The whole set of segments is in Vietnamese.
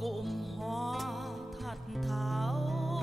cụm hoa thật tháo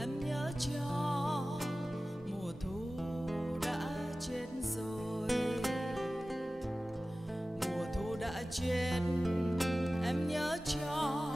em nhớ cho mùa thu đã chết rồi. Mùa thu đã chết, em nhớ cho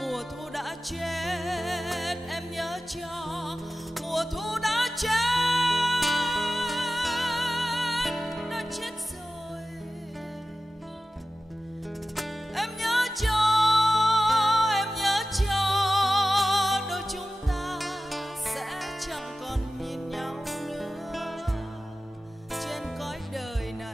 mùa thu đã chết. Em nhớ cho mùa thu đã chết.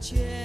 cię.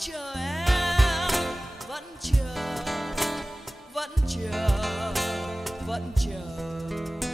chờ em vẫn chờ vẫn chờ vẫn chờ.